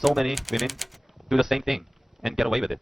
So many women do the same thing and get away with it.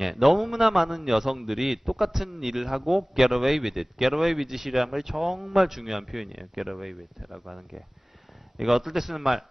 예, 너무나 많은 여성들이 똑같은 일을 하고 get away with it. get away with it이라는 말이 정말 중요한 표현이에요. get away with라고 하는 게. 이거 어떨 때 쓰는 말?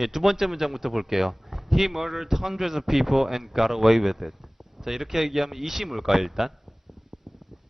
예, 두 번째 문장부터 볼게요. He murdered hundreds of people and got away with it. 자, 이렇게 얘기하면 이시 뭘까요, 일단?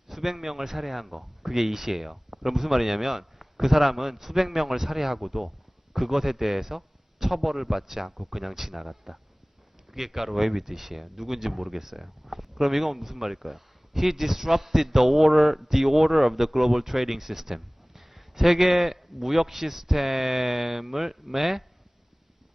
수백 명을 살해한 거. 그게 이시예요. 그럼 무슨 말이냐면 그 사람은 수백 명을 살해하고도 그것에 대해서 처벌을 받지 않고 그냥 지나갔다. 그게 with it이에요. 누군지 모르겠어요. 그럼 이건 무슨 말일까요? He disrupted the order, the order of the global trading system. 세계 무역 시스템을 매,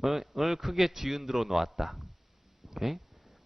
을 크게 뒤흔들어 놓았다. 오케이?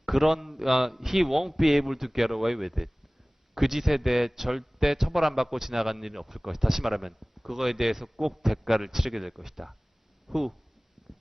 그런 어, he won't be able to get away with it. 그 짓에 대해 절대 처벌 안 받고 지나가는 일은 없을 것이다. 다시 말하면 그거에 대해서 꼭 대가를 치르게 될 것이다. Who?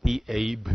The Abe.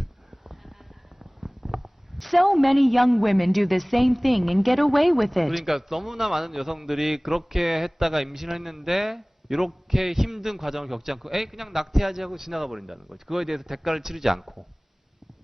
So many young women do the same thing and get away with it. 그러니까 너무나 많은 여성들이 그렇게 했다가 임신을 했는데 이렇게 힘든 과정을 겪지 않고 에이 그냥 낙태하지 하고 지나가 버린다는 거지. 그거에 대해서 대가를 치르지 않고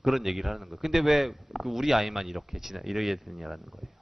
그런 얘기를 하는 거예요. 근데 왜그 우리 아이만 이렇게 지나 이러게 되냐라는 거예요.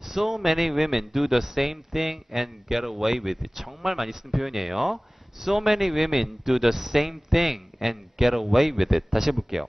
So many women do the same thing and get away with it. 정말 많이 쓰는 표현이에요. So many women do the same thing and get away with it. 다시 해볼게요.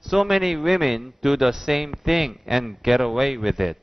So many women do the same thing and get away with it.